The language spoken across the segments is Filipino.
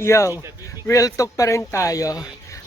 Yo, real talk pa rin tayo.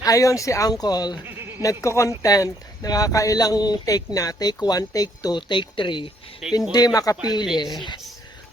Ayon si Uncle, nagko-content, nakakailang take na, take 1, take 2, take 3, hindi makapili.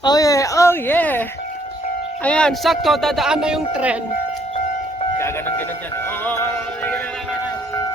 Oh yeah, oh yeah. Ayan, sakto, dadaan na yung tren. Gaganon ganon yan. Oh, oh,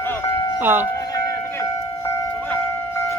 oh, Ah. Baba.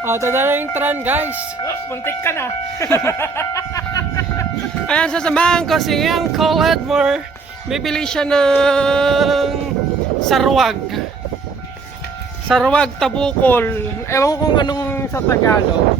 ah, dadaan na yung tren, guys. Oh, muntik ka na. Ayan, sasamahan ko si Uncle Edmore. Bibili siya ng sarwag. Sarwag tabukol. Ewan ko kung anong sa Tagalog.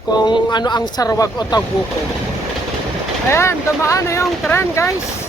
Kung ano ang sarwag o tabukol. Ayan, dumaan na yung tren, guys.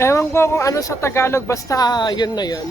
Ewan ko kung ano sa Tagalog, basta yun na yun.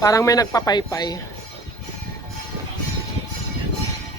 Parang may nagpapaypay.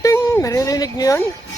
Ting! Naririnig niyo yun?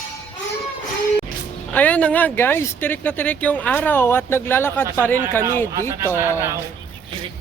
Ayan na nga guys, tirik na tirik yung araw at naglalakad pa rin kami dito.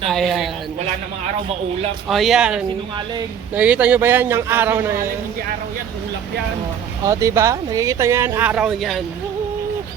Ayan. Wala namang araw, maulap. O yan, Sinungaling. nakikita nyo ba yan yung araw na yan? Hindi araw yan, ulap yan. O diba? Nakikita nyo yan, araw yan.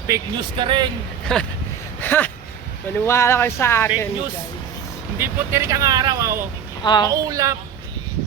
Fake news ka rin. Maniwala kayo sa akin. Fake news. Hindi po tirik ang araw, oh. Ah. Maulap.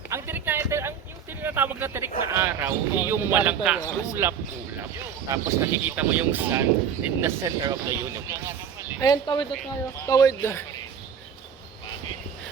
Ang tirik na ang yung tinatawag na tirik na araw, yung walang ka, ulap, ulap. Tapos nakikita mo yung sun in the center of the universe. Ayan, tawid na tayo. Tawid.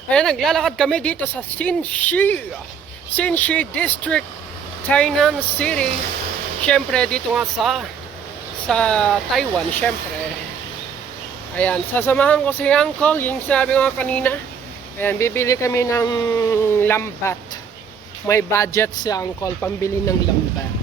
Ayan, naglalakad kami dito sa Sinshi. Sinshi District, Tainan City. Siyempre, dito nga sa sa Taiwan, siyempre. Ayan, sasamahan ko si Uncle, yung sinabi ko kanina. Ayan, bibili kami ng lambat. May budget si Uncle, pambili ng lambat.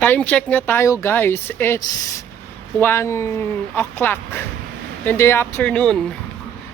Time check nga tayo guys. It's 1 o'clock in the afternoon.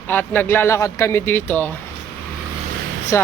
At naglalakad kami dito sa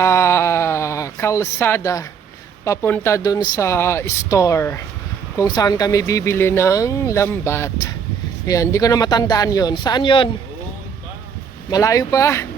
kalsada papunta dun sa store kung saan kami bibili ng lambat. Yan, di ko na matandaan yon. Saan yon? Malayo pa.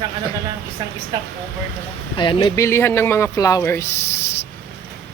Isang ano na lang, isang stop over na lang. Ayan, may bilihan ng mga flowers.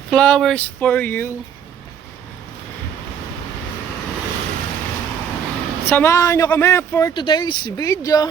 Flowers for you. Samahan nyo kami for today's video.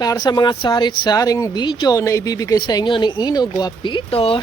Para sa mga sarit-saring video na ibibigay sa inyo ni Ino Guapito.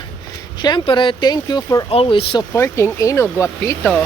Siyempre, thank you for always supporting Ino Guapito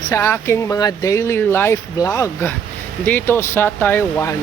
sa aking mga daily life vlog dito sa Taiwan.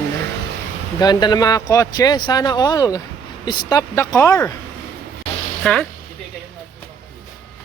Ganda ng mga kotse, sana all. Stop the car. Ha?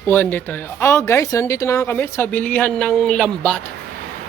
One dito. Oh guys, nandito na kami sa bilihan ng lambat.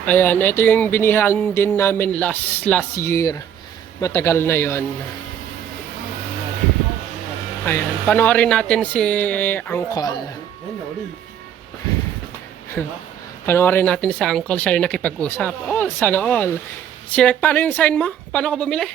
Ayan, ito yung binihan din namin last last year. Matagal na yon. Ayan, panoorin natin si Uncle. panoorin natin si Uncle, siya yung nakipag-usap. Oh, sana all. Sir, paano yung sign mo? Paano ka bumili?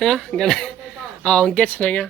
Ha? Ganun. Oh, gets na niya.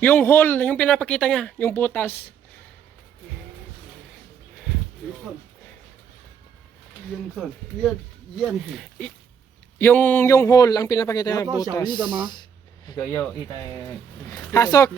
Yung hole, yung pinapakita niya, yung butas. Yung hole. Yan, yan. Yung yung hole ang pinapakita niya butas. Yo, ita. Hasok.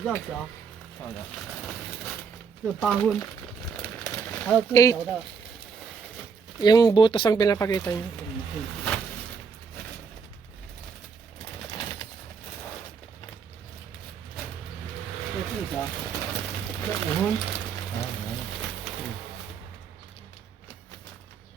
Eight. Yung butas ang pinapakita niyo.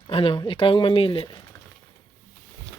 Ano, ikaw ang mamili.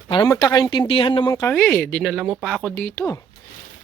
Para magkakaintindihan naman kami, eh. dinala mo pa ako dito.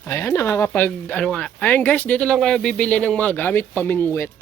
Ayan, nakakapag, ano nga. Ayan guys, dito lang kayo bibili ng mga gamit pamingwit.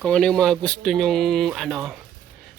Kung ano yung mga gusto nyong, ano,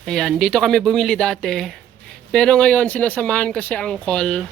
Ayan, dito kami bumili dati. Pero ngayon, sinasamahan ko si Uncle.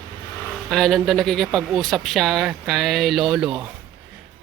Ayan, nandun nakikipag-usap siya kay Lolo.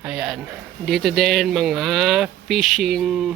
Ayan. Dito din mga fishing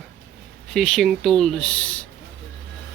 fishing tools.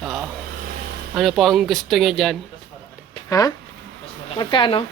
Oo. Ano po ang gusto niyo dyan? Ha? Magkano?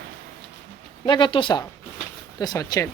Nagatusa. Tusa, chen.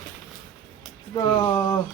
这个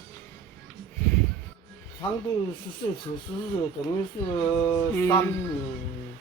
长度十四尺十四，等于是三米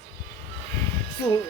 四，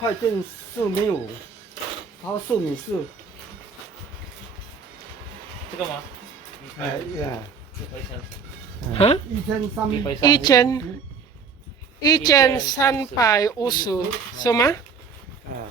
快近四米五，它四米四，这个吗？哎呀？一千三一百一千一千三百五十，是吗？啊，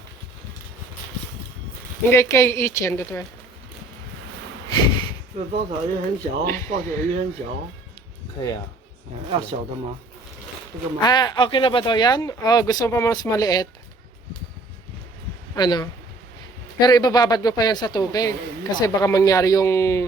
应该给一千对不对？这多少也很小，抱起也很小。Kaya. Ah, siya ako dama. Ah, okay na ba to yan? O gusto mo pa mas maliit? Ano? Pero ibababad mo pa yan sa tubig. Kasi baka mangyari yung...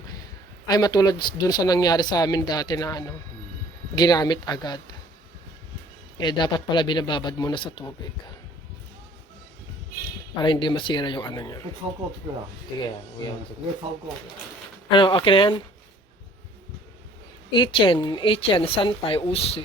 Ay, matulad dun sa nangyari sa amin dati na ano. Ginamit agad. Eh, dapat pala binababad mo na sa tubig. Para hindi masira yung ano niya. Sige, we have to- Ano, okay na yan? Ichen, Ichen, Sanpai, Usi.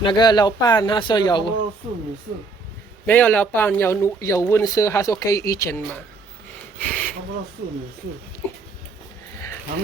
Nagalaw pa, nasa 差不 yaw. 多四米四，没有老板有努有温室，他说可以一千嘛。差不多四米四，长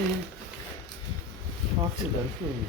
八四等四米。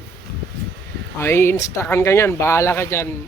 Ay, instakan ka yan. Bahala ka dyan.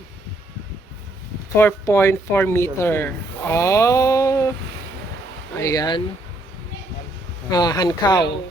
4.4 meter. Oh. Ayan. Ah, hankaw.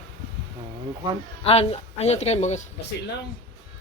Ang kwan? An, ah, ano tikay mga? Basi lang.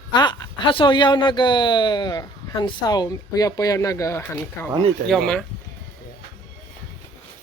Ah, haso yaw nag uh, hansaw, kuya po yaw nag uh, hankaw. Ano tayo? Yaw ma?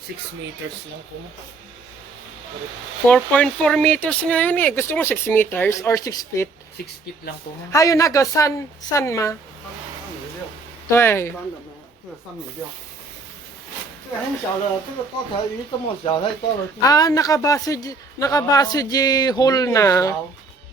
6 meters lang po. 4.4 meters na ngayon eh. Gusto mo 6 meters or 6 feet? 6 feet lang po. Hayo nag uh, san, san ma? San, san, 这个很小的，这个多条鱼这么小才抓得进。 Ah, nakabase di- nakabase di hole na.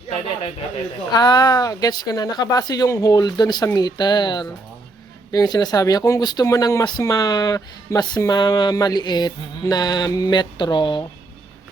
对对对对对对 Ah, gets ko na. Nakabase yung hole doon sa meter. Yung sinasabi niya, kung gusto mo ng mas ma, mas ma, maliit na metro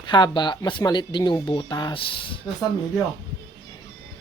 haba, mas maliit din yung butas. 这三米六，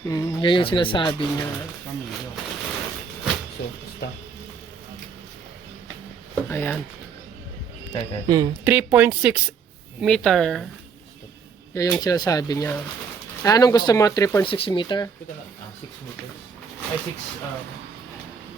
Mm, yun yung sinasabi niya. 三米六。 So, stop. Ayan. Mm, 3.6 meter. Yun yung sinasabi niya. Ah, Anong gusto mo? 3.6 meter? Ah, 6 meters. Ay, 6. Um,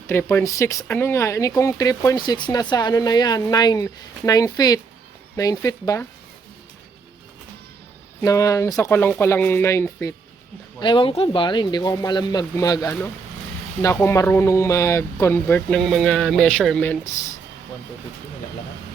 3.6 ano nga ini kung 3.6 nasa ano na yan 9 9 feet 9 feet ba na nasa kulang-kulang 9 feet ewan ko ba hindi ko alam mag, mag ano na ako marunong mag-convert ng mga measurements 1 to 50. Wala lahat.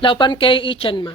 laupan kay Ichan ma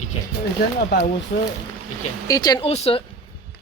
Ichen. 一千二百五十， Ichen. Ichan uso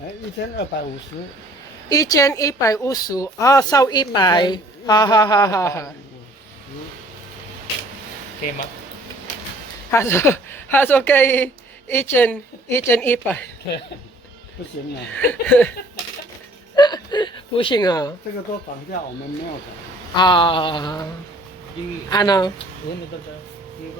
哎，一千二百五十。 Ichan ipay uso ah saw ipay ha ha ha ha ha Okay, ma. haso haso kay Ichan Ichan ipay 不行啊， pushing ah 这个都涨价，我们没有涨。 ah Yung, Ano?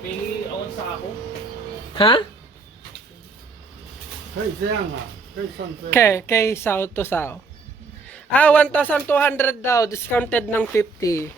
May awan sa ako. Ha? Kay Ziyang ah. Kay San Kay, kay Sao to Sao. Ah, 1,200 daw. Discounted ng 50.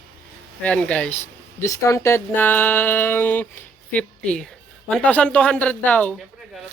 Ayan guys. Discounted ng 50. 1,200 daw.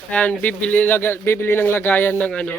Ayan, bibili, laga, bibili ng lagayan ng ano.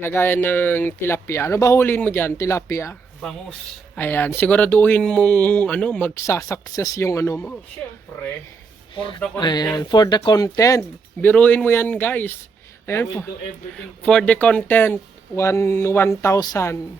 Lagayan ng tilapia. Ano ba hulin mo dyan? Tilapia. Bangus. Ayan, siguraduhin mong ano, magsasucess yung ano mo. Siyempre. For the content. Ayan, for the content. Biruin mo yan guys. Ayan everything For the content, one 1,000.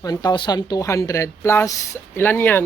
1,200 plus ilan yan?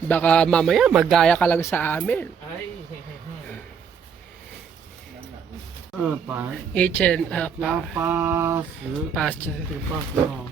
Baka mamaya magaya ka lang sa amin. Ay. 二百 Agent, uh,加pa, 八十， pass 这个八十号，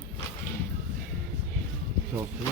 九十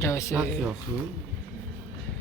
加 Jose. 九十，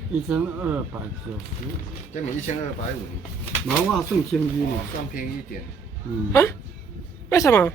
一千二百九十，这么一千二百五，毛话算便宜呢。算便宜一点。嗯， Ha? May sama?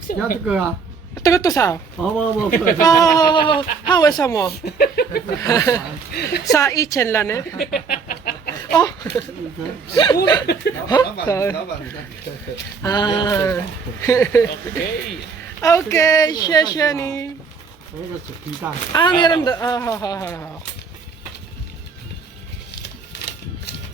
加这个啊， Ito to sa? 好不不不， Oh, ha, may sama? sa Ichen lang eh. Oh, 老 Oh. huh? ah. okay. Okay, siya ni. Ah, meron do. Ah, ha, ha, ha.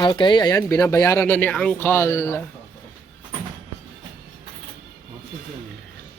Okay, ayan, binabayaran na ni Uncle.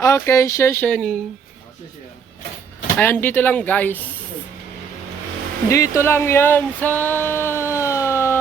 Okay, Shesheni. Ayan, dito lang guys. Dito lang yan sa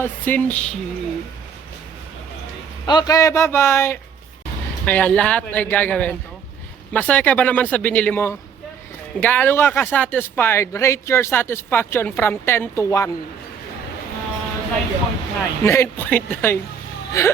Sinshi. Okay, bye-bye. Ayan, lahat ay gagawin. Masaya ka ba naman sa binili mo? Gaano ka ka-satisfied? Rate your satisfaction from 10 to 1. Ah, 9.9. 9.9.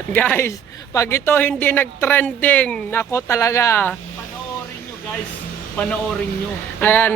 Guys, pag ito hindi nag-trending, nako talaga. Panoorin nyo guys. Panoorin nyo. Ayan.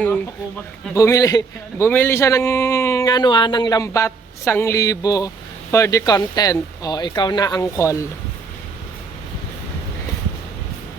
Mag- Bumili, bumili siya ng ano ha, ng lambat sang libo for the content. O, ikaw na ang call.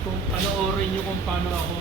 kung panoorin nyo kung paano ako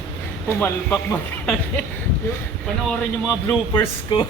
pumalpak magkaya. panoorin yung mga bloopers ko.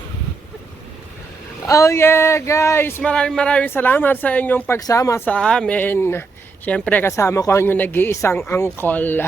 Oh yeah, guys! Maraming maraming salamat sa inyong pagsama sa amin. Siyempre, kasama ko ang inyong nag-iisang angkol.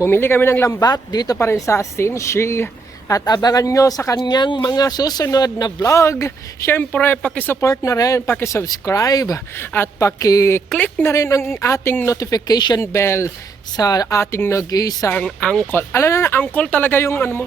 Bumili kami ng lambat dito pa rin sa Sinshi. At abangan nyo sa kanyang mga susunod na vlog. Siyempre, pakisupport na rin, pakisubscribe, at pakiclick na rin ang ating notification bell sa ating nag-iisang angkol. Alam na, angkol talaga yung ano mo?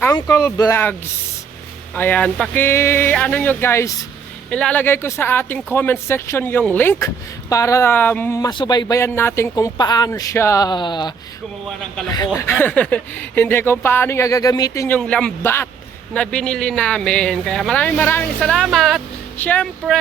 Uncle Vlogs. Ayan, paki ano nyo guys, ilalagay ko sa ating comment section yung link para masubaybayan natin kung paano siya Gumawa ng kalokohan. hindi kung paano nga gagamitin yung lambat na binili namin. Kaya maraming maraming salamat. Siyempre,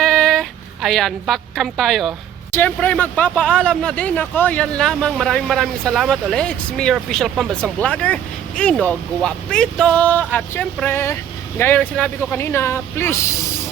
ayan, back cam tayo. Siyempre, magpapaalam na din ako. Yan lamang. Maraming maraming salamat ulit. It's me, your official pambansang vlogger, Ino Guapito. At siyempre, gaya ng sinabi ko kanina, please,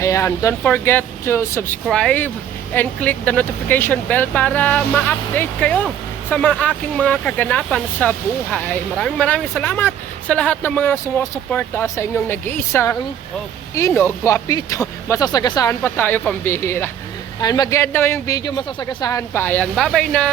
ayan, don't forget to subscribe and click the notification bell para ma-update kayo sa mga aking mga kaganapan sa buhay. Maraming maraming salamat sa lahat ng mga sumusuporta sa inyong nag-iisang oh, Ino, Guapito. Masasagasaan pa tayo pambihira. Ayan, mag-end na ngayong video, masasagasaan pa. Ayan, bye-bye na!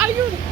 Ayun!